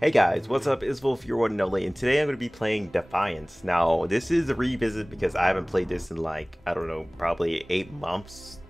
Hey guys, what's up? It's Volf, your one and only, and today I'm going to be playing Defiance. Now, this is a revisit because I haven't played this in like, I don't know, probably 8 months.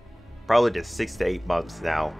Probably just 6 to 8 months now.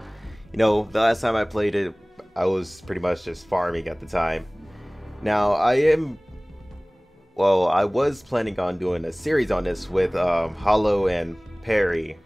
You know, the last time I played it, I was pretty much just farming at the time. Now, I am... Well, I was planning on doing a series on this with um, Hollow and Perry.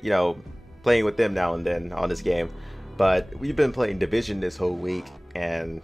You know, playing with them now and then on this game. But we've been playing Division this whole week, and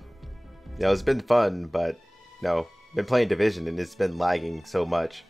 you know, it's been fun, but no, been playing Division and it's been lagging so much.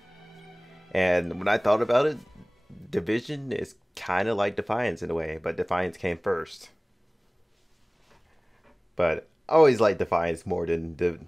And when I thought about it, Division is kind of like Defiance in a way, but Defiance came first. But I always like Defiance more than the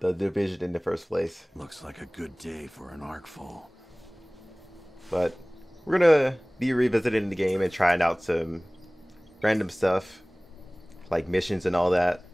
the Division in the first place. Looks like a good day for an arkfall. But we're gonna be revisiting the game and trying out some random stuff, like missions and all that.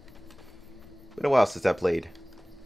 Been a while since I played.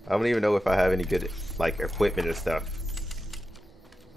I don't even know if I have any good like equipment and stuff.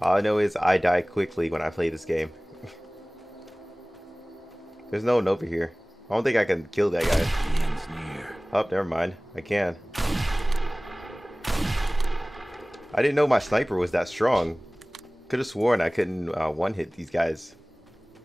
All I know is I die quickly when I play this game. There's no one over here. I don't think I can kill that guy. Oh, never mind. I can. I didn't know my sniper was that strong. Could have sworn I couldn't uh, one-hit these guys.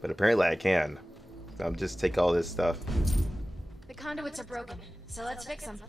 But apparently I can. I'll just take all this stuff. Conduits are broken, so let's fix them.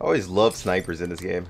I always love snipers in this game.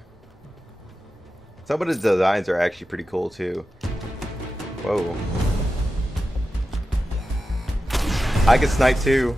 Some of the designs are actually pretty cool too. Whoa. I can snipe too.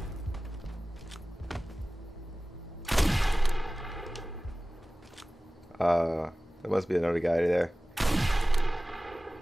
Uh, there must be another guy there.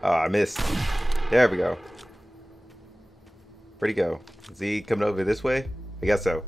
Oh, I missed. There we go. He go? Is he coming over this way? I guess so.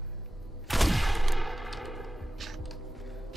I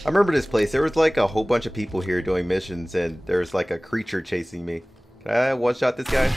remember this place. There was like a whole bunch of people here doing missions and there's like a creature chasing me. Can I one-shot this guy?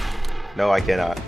No, I cannot.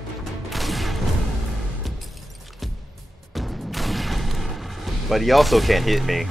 But he also can't hit me.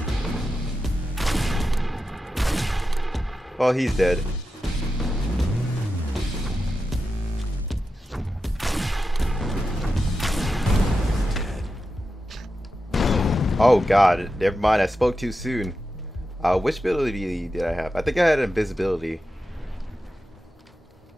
Well, he's dead. Oh god, never mind, I spoke too soon. Uh, which ability did I have? I think I had invisibility.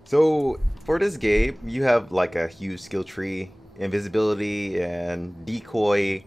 So, for this game, you have like a huge skill tree. Invisibility and decoy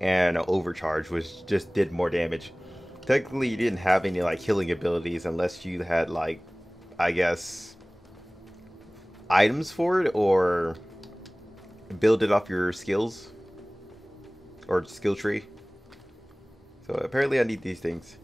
and overcharge, which just did more damage. Technically, you didn't have any like healing abilities unless you had like, I guess, items for it or build it off your skills or skill tree. So apparently I need these things.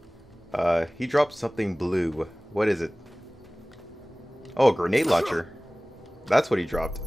Uh, he dropped something blue. What is it? Oh, a grenade launcher. That's what he dropped.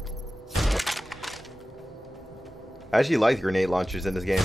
I actually like grenade launchers in this game.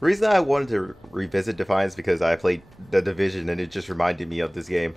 The reason I wanted to revisit Defiance because I played The Division and it just reminded me of this game.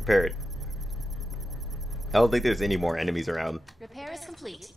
Repair it. I don't think there's any more enemies around. Repair is complete.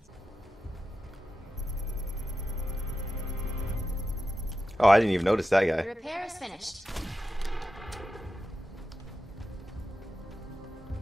Oh, I didn't even notice that guy. The repair is finished.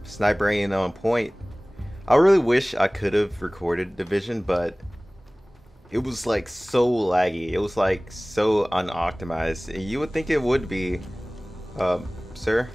Sniper ain't on point. I really wish I could have recorded Division, but it was like so laggy. It was like so unoptimized. You would think it would be, um, sir.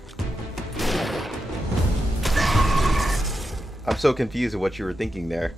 I'm so confused at what you were thinking there.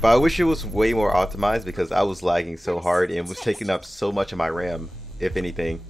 But I wish it was way more optimized because I was lagging so hard and was taking up so much of my RAM, if anything.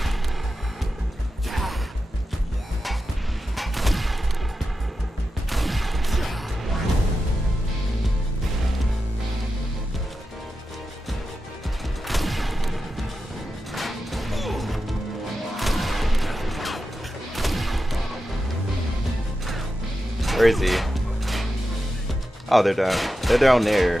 Oh, they're down. They're down there.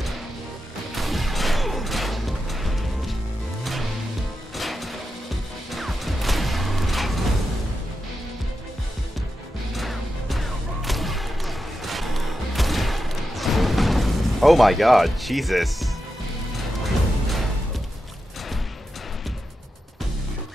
Oh my god, Jesus.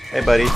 Hey, buddy.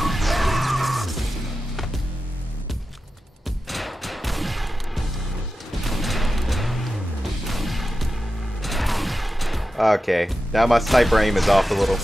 Okay, now my sniper aim is off a little.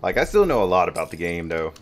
Like, I still know a lot about the game, though.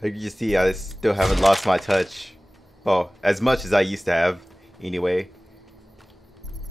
Like you see, I still haven't lost my touch. Well, as much as I used to have, anyway.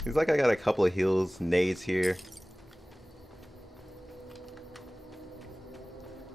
Seems like I got a couple of heals, nades here.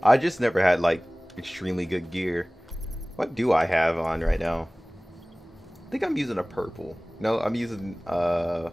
I just never had, like, extremely good gear. What do I have on right now? I think I'm using a purple. No, I'm using, uh...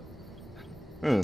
Hmm.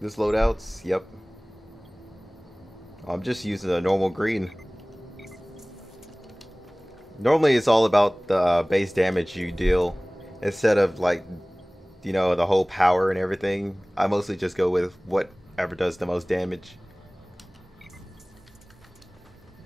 This loadouts? Yep. I'm just using a normal green. Normally it's all about the uh, base damage you deal instead of like, you know, the whole power and everything. I mostly just go with whatever does the most damage.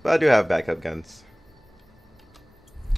But I do have backup guns.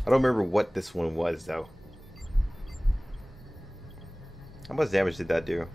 I don't remember what this one was though. How much damage did that do?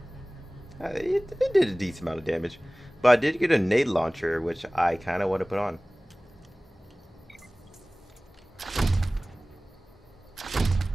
Uh, it, it, did a decent amount of damage. But I did get a nade launcher, which I kind of want to put on.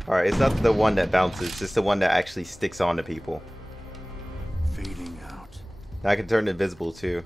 Alright, it's not the one that bounces, it's the one that actually sticks on onto people. Fading out. I can turn invisible too.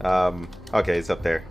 Um, okay, it's up there.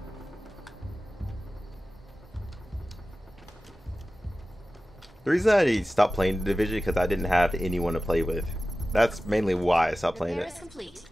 The reason I stopped playing the Division because I didn't have anyone to play with. That's mainly why I stopped playing Repair it. is complete.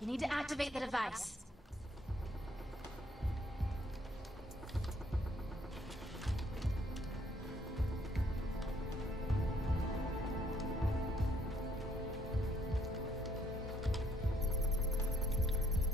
You need to activate the device.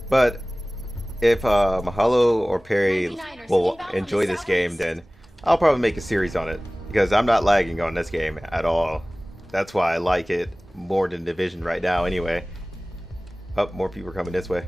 But if uh, Mahalo or Perry will enjoy this game, then I'll probably make a series on it because I'm not lagging on this game at all. That's why I like it more than Division right now. Anyway, up more people are coming this way.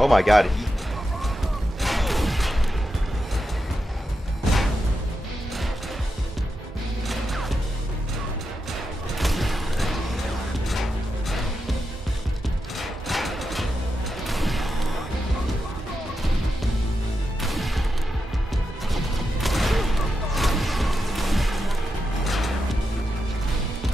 Oh my God! He...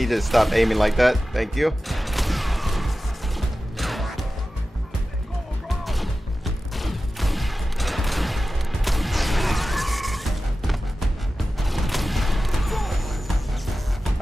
need to stop aiming like that. Thank you.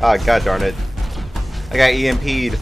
Ah, god darn it. I got EMP'd.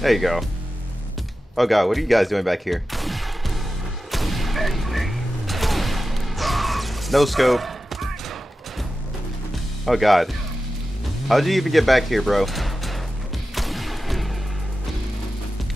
There you go. Oh god, what are you guys doing back here? No scope. Oh god. How'd you even get back here, bro?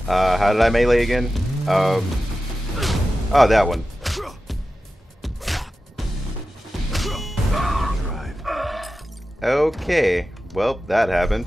Uh, how did I melee again? Um. Oh, that one. Okay. Well, that happened.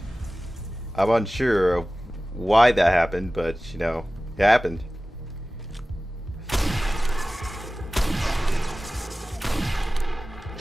I'm unsure of why that happened, but, you know, it happened.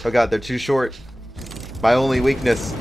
Oh god, they're too short. My only weakness.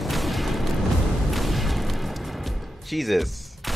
Jesus. I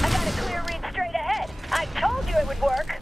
got a clear read straight ahead. I told you it would work.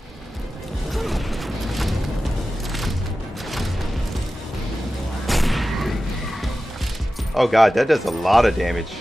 Oh god, that does a lot of damage.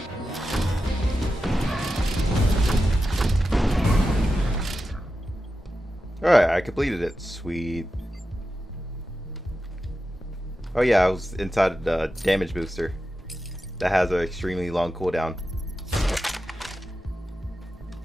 Alright, I completed it. Sweet. Oh yeah, I was inside the damage booster. That has an extremely long cooldown.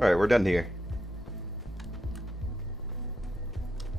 Alright, we're done here.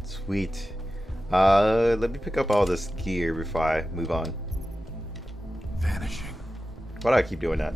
Sweet. Uh, let me pick up all this gear before I move on. Vanishing. Why do I keep doing that?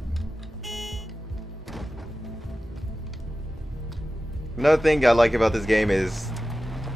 Another thing I like about this game is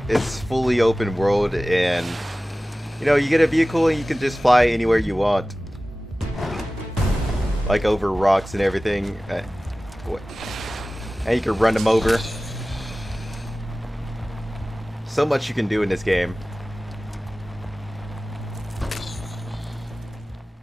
it's fully open world and you know you get a vehicle and you can just fly anywhere you want like over rocks and everything uh, and you can run them over so much you can do in this game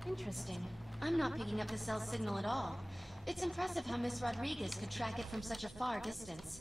Interesting. I'm not picking up the cell signal at all. It's impressive how Miss Rodriguez could track it from such a far distance.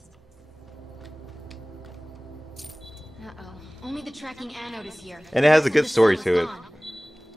Uh-oh. Only the tracking anode is here. And it has a good story to cell it. is gone.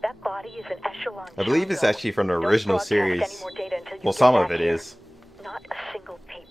That body is an echelon. I believe it's actually from the original series. more data until you Well, some of back it here. is. Not a single peep.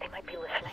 They might be listening.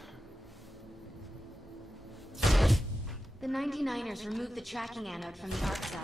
The 99ers removed the tracking anode from the arc cell.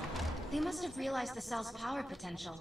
They must have realized the cell's power potential.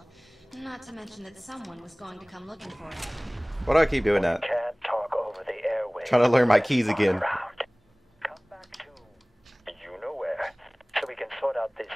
Not to mention that someone was going to come looking for it. why do I keep doing that Can't talk over the airwaves. Trying to learn my keys again. Around. Come back to you know where, so we can sort out this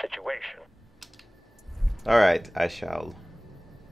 situation. Alright, I shall.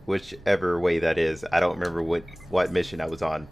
Whichever way that is. I don't remember what, what mission I was on.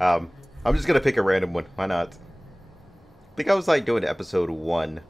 Um, I'm just gonna pick a random one. Why not? I think I was like doing episode one.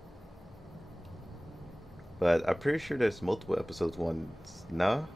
But I'm pretty sure there's multiple episodes one. No?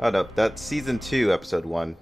Oh no, that's season two, episode one.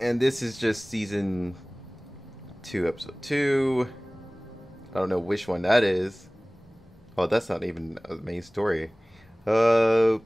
And this is just season two, episode two. I don't know which one that is. Oh, that's not even a main story. Uh,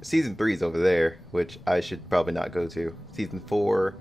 season three is over there, which I should probably not go to. Season four,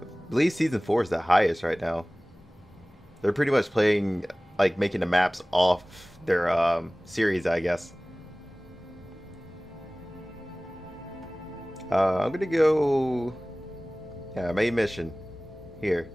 I believe season four is the highest right now. They're pretty much playing, like making the maps off their um, series, I guess. Uh, I'm gonna go. Yeah, main mission here.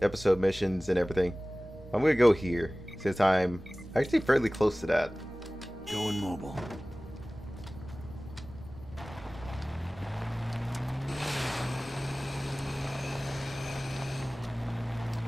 Episode missions and everything. I'm gonna go here since I'm actually fairly close to that. Going mobile.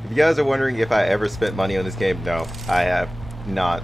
If you guys are wondering if I ever spent money on this game, no, I have not.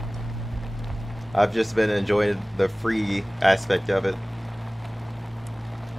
I've just been enjoying the free aspect of it.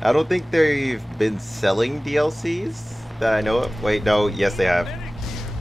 I don't think they've been selling DLCs that I know of. Wait, no, yes they have.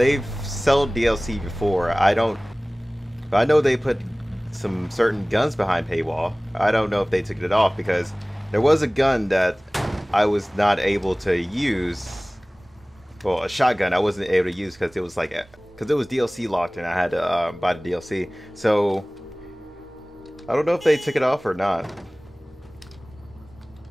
They've sold DLC before. I don't. I know they put some certain guns behind paywall. I don't know if they took it off because there was a gun that I was not able to use well, a shotgun I wasn't able to use because it was like, because it was DLC locked and I had to uh, buy the DLC. So I don't know if they took it off or not.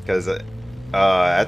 Because uh,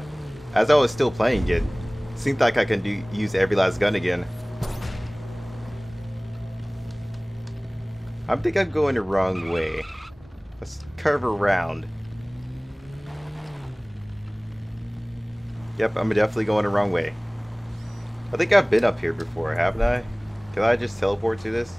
as I was still playing it, it seemed like I can do use every last gun again. I think I'm going the wrong way. Let's curve around. Yep, I'm definitely going the wrong way. I think I've been up here before, haven't I? Can I just teleport to this?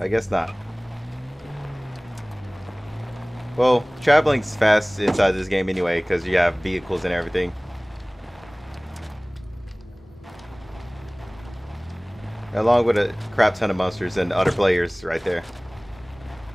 I guess not. Well, traveling's fast inside this game anyway, because you have vehicles and everything. Along with a crap ton of monsters and other players right there.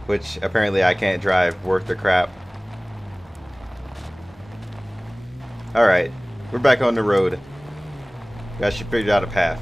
Which apparently I can't drive worth the crap. Alright, we're back on the road. Guys should figure out a path.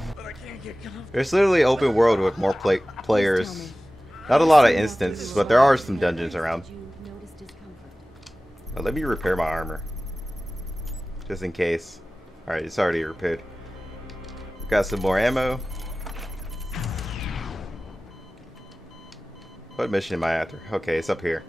There's literally open world with more play players. Not a lot of instances, but there are some dungeons around. Uh, let me repair my armor. Just in case. Alright, it's already repaired. Got some more ammo. What mission am I after? Okay, it's up here.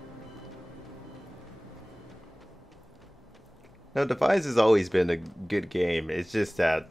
No, Defiance has always been a good game. It's just that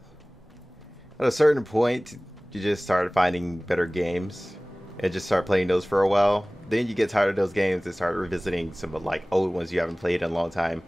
at a certain point, you just start finding better games and just start playing those for a while. Then you get tired of those games and start revisiting some of like old ones you haven't played in a long time,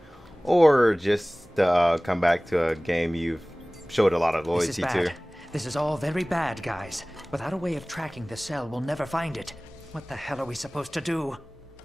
or just uh, come back to a game you've showed a lot of loyalty This is loyalty bad. to. This is all very bad, guys. Without a way of tracking the cell, we'll never find it. What the hell are we supposed to do?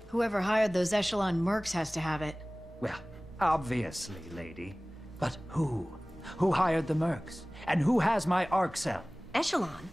Whoever hired those Echelon mercs has to have it. Well, obviously, lady. But who? Who hired the mercs? And who has my arc cell? Echelon?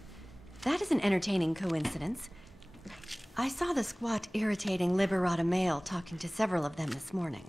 That is an entertaining coincidence. I saw the squat, irritating Liberata male talking to several of them this morning.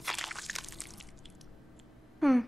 Hmm.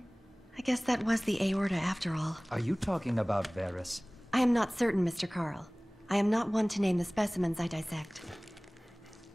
I guess that was the aorta after all. Are you talking about Varus? I am not certain, Mr. Carl. I am not one to name the specimens I dissect.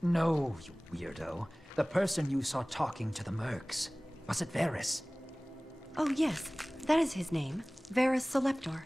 No, you weirdo. The person you saw talking to the mercs. Was it Varus? Oh, yes. That is his name. Varus Seleptor.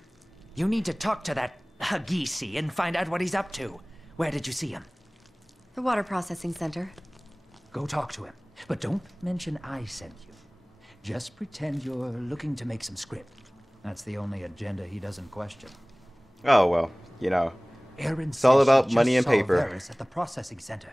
You need to talk to that Hagisi and find out what he's up to. Where did you see him? The water processing center. Go talk to him. But don't mention I sent you. Just pretend you're looking to make some script. That's the only agenda he doesn't question. Oh, well, you know. Aaron It's all about money and saw paper. Varus at the processing center.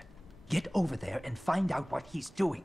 Get over there and find out what he's doing.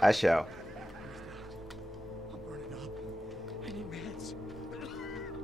I shall.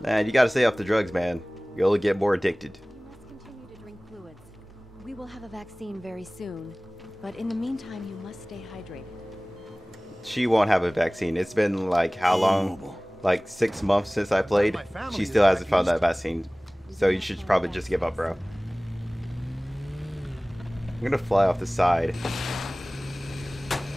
Man, you gotta stay off the drugs, man. You'll only get more addicted. Must continue to drink fluids. We will have a vaccine very soon, but in the meantime, you must stay hydrated. She won't have a vaccine. It's been like how long? Like six months since I played. She still hasn't found that vaccine. So you should probably just give up, bro. I'm gonna fly off the side.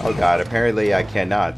Oh god, apparently I cannot.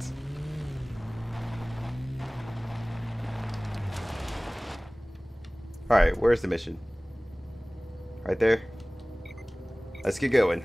Alright, where's the mission? Right there? Let's get going.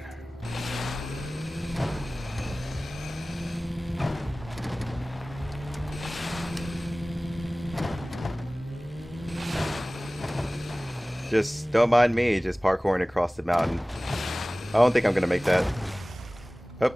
Just don't mind me, just parkouring across the mountain. I don't think I'm gonna make that. Oh,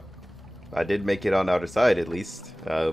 I did make it on the side at least. Uh,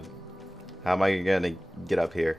how am I gonna get up here?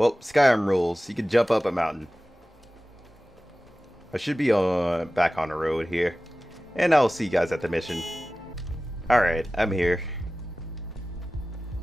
Well, Skyrim rules. You can jump up a mountain. I should be on back on the road here. And I'll see you guys at the mission. Alright, I'm here.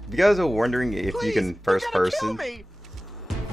If you guys are wondering if you can first person...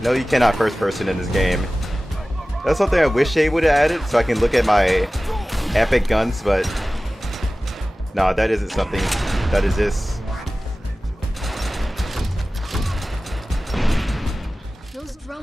No, you cannot first person in this game. That's something I wish they would have added so I can look at my epic guns, but... No, that isn't something that exists.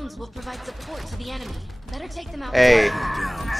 Drones will provide support to the enemy. Better take them out. Hey,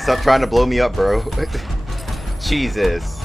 stop trying to blow me up, bro. Jesus.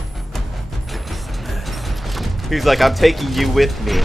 He's like, I'm taking you with me.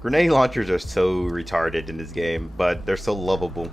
Grenade launchers are so retarded in this game, but they're so lovable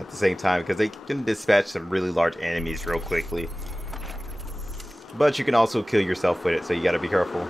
at the same time because they can dispatch some really large enemies real quickly. But you can also kill yourself with it, so you gotta be careful.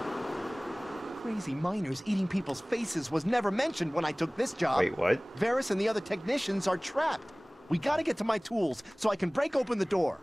Crazy miners eating people's faces was never mentioned when I took this job. Wait, what? Varus and the other technicians are trapped. We gotta get to my tools so I can break open the door.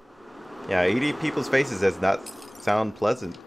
Yeah, eating people's faces does not sound pleasant.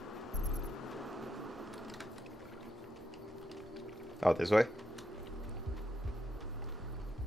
Oh, this way?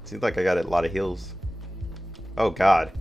Seems like I got a lot of heals. Oh, God.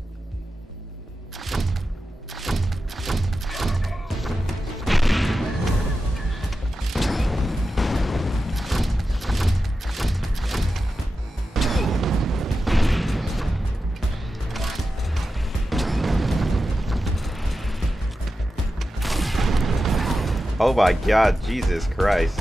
Oh my god, Jesus Christ.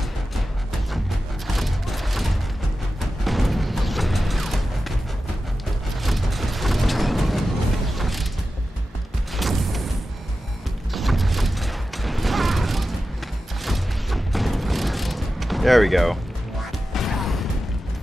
There we go.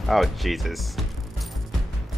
Oh, Jesus.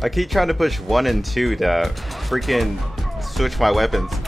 I keep trying to push 1 and 2 to freaking switch my weapons.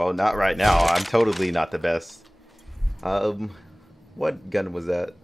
Well, not right now. I'm totally not the best. Um, what gun was that?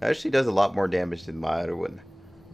Actually does a lot more damage than my other one.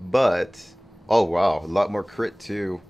But, oh wow, a lot more crit too.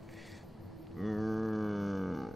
Mm,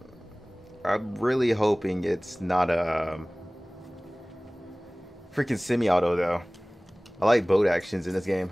I'm really hoping it's not a um, freaking semi-auto though. I like boat actions in this game.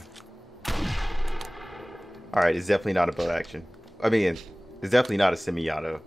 Alright, it's definitely not a boat action. I mean, it's definitely not a semi-auto.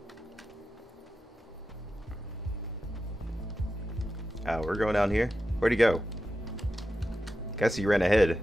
Uh, we're going down here. Where'd he go? Guess he ran ahead.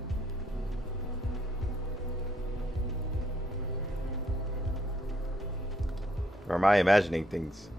Or am I imagining things?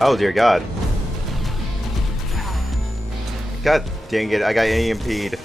Oh dear god. God dang it, I got EMP'd.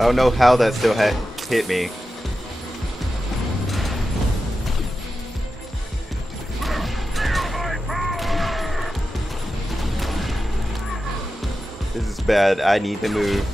I don't know how that still hit me. This is bad. I need to move.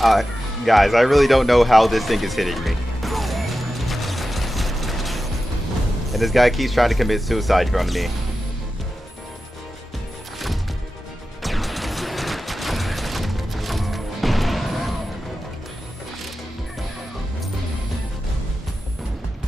Uh, guys, I really don't know how this thing is hitting me. And this guy keeps trying to commit suicide in front of me.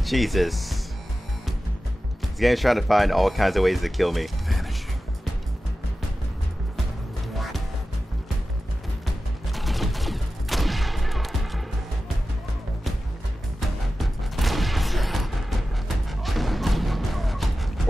Jesus. This game's trying to find all kinds of ways to kill me.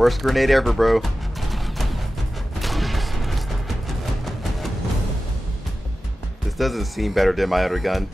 Worst grenade ever, bro. This doesn't seem better than my other gun.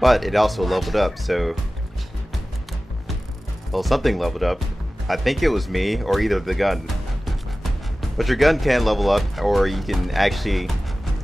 But it also leveled up, so... Well, something leveled up. I think it was me, or either the gun. But your gun can level up, or you can actually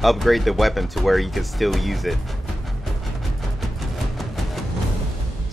upgrade the weapon to where you can still use it.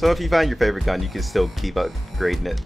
So if you find your favorite gun, you can still keep upgrading it.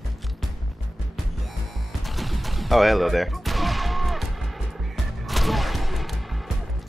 Oh, hello there.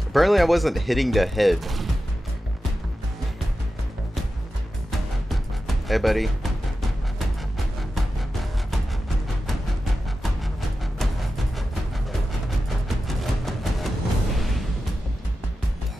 Apparently I wasn't hitting the head. Hey, buddy.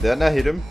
Did I not hit him?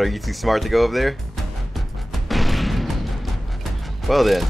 Are you too smart to go over there? Well then.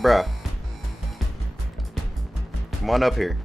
Bruh. Come on up here.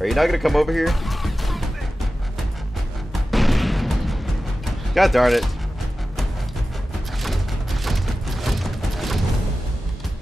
Are you not gonna come over here? God darn it.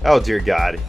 Oh dear God.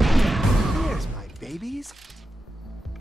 Here's my babies.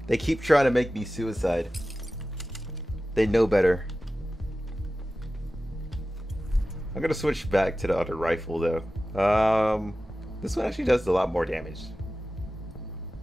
They keep trying to make me suicide. They know better. I'm gonna switch back to the other rifle though. Um, this one actually does a lot more damage.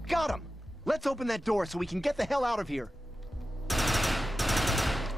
Got him. Let's open that door so we can get the hell out of here.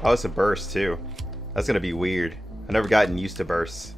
Oh, it's a burst too. That's gonna be weird. I've never gotten used to bursts.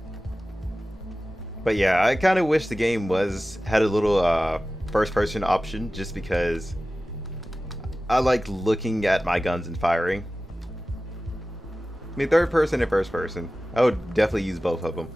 But yeah, I kind of wish the game was had a little uh, first-person option, just because I like looking at my guns and firing. I mean, third person and first person. I would definitely use both of them.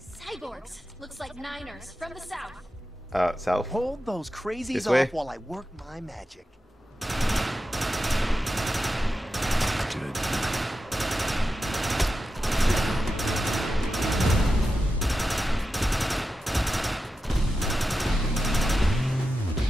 Cyborgs. Looks like Niners from the south. Uh, south. Hold those crazies off while I work my magic.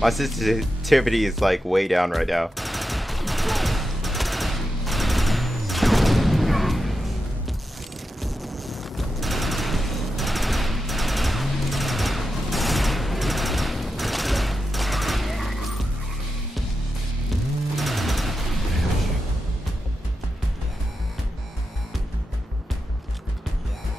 My sensitivity is like way down right now.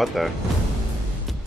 What the?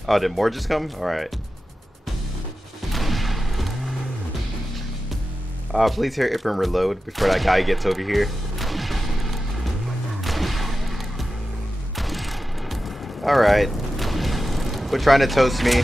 Oh, did more just come? Alright. Uh, please hear and reload before that guy gets over here. Alright. Quit trying to toast me.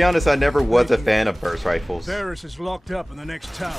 Be honest, I never was a fan of burst rifles. Varus is locked up in the next tower.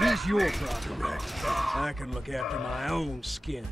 He's your problem. I can look after my own skin.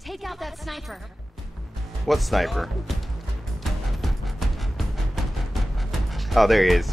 Take out that sniper. What sniper? Oh, there he is.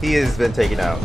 He has been taken out.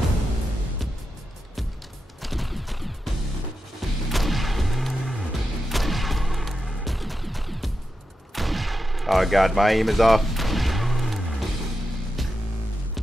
Oh god, my aim is off.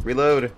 Reload.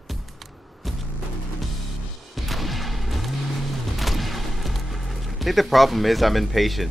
I think the problem is I'm impatient.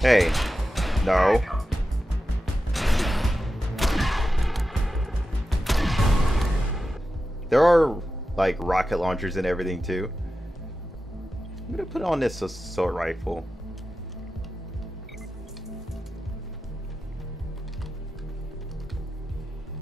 Hey. No. There are, like, rocket launchers and everything, too. I'm gonna put on this assault rifle.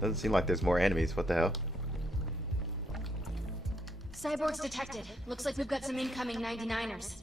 Doesn't seem like there's more enemies. What the hell? Cyborgs detected. Looks like we've got some incoming 99ers.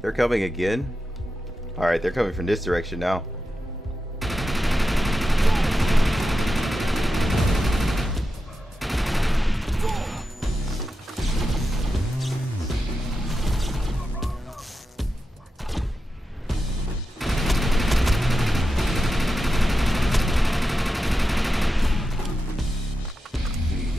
They're coming again? Alright, they're coming from this direction now.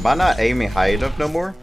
Am I not aiming high enough no more?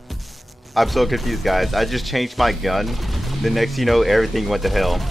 I'm so confused, guys. I just changed my gun. The next you know, everything went to hell.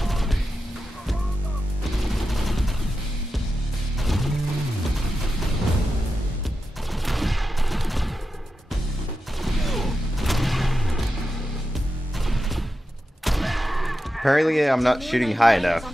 Apparently, I'm not shooting high enough.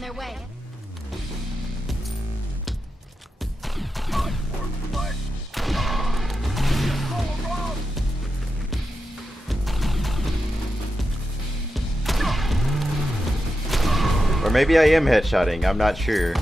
Maybe I am headshotting. I'm not sure.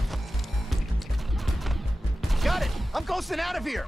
Got it! I'm ghosting out of here!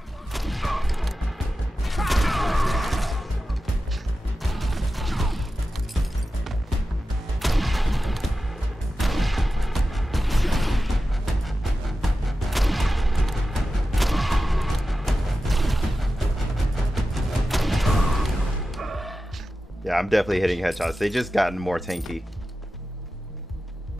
Yeah, I'm definitely hitting headshots. They just gotten more tanky.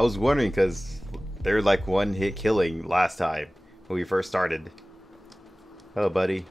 I was wondering because they're like one hit killing last time when we first started. Hello, buddy.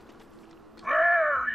There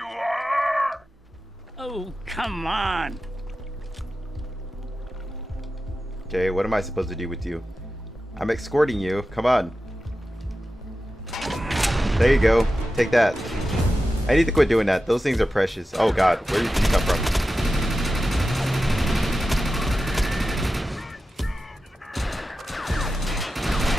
you are! Oh, come on. Okay, what am I supposed to do with you? I'm escorting you. Come on. There you go. Take that. I need to quit doing that. Those things are precious. Oh god, where did you come from?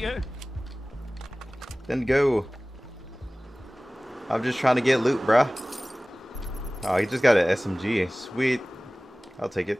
Here. Then go. I'm just trying to get loot, bruh. Oh, he just got an SMG. Sweet. I'll take it.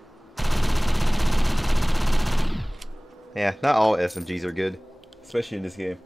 Yeah, not all SMGs are good. Especially in this game.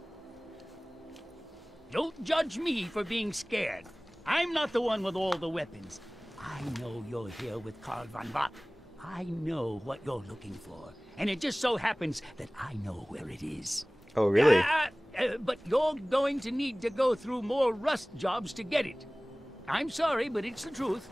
Don't judge me for being scared. I'm not the one with all the weapons. I know you're here with Karl von Bach. I know what you're looking for. And it just so happens that I know where it is. Oh, really? Uh, uh, but you're going to need to go through more rust jobs to get it. I'm sorry, but it's the truth.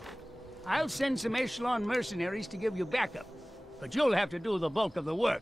I'll send some Echelon mercenaries to give you backup. But you'll have to do the bulk of the work.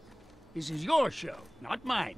This is your show, not mine.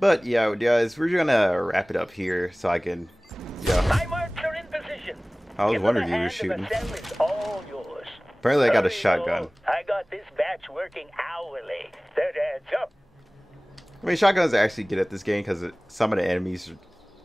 But yeah, guys, we're gonna wrap it up here so I can. Yeah. My marks are in position. I was Give wondering a you were shooting. and The cell is all yours. Apparently, I got a shotgun. though. I got this working hourly. Up. I mean, shotguns actually good at this game because some of the enemies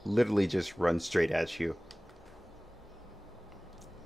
literally just run straight at you.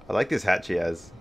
I like this hat she has.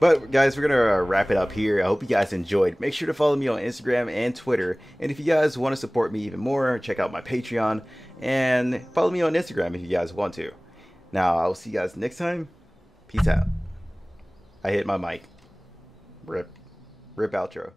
But guys, we're gonna uh, wrap it up here. I hope you guys enjoyed. Make sure to follow me on Instagram and Twitter. And if you guys want to support me even more, check out my Patreon and follow me on Instagram if you guys want to. Now, I will see you guys next time. Peace out. I hit my mic. Rip. Rip outro.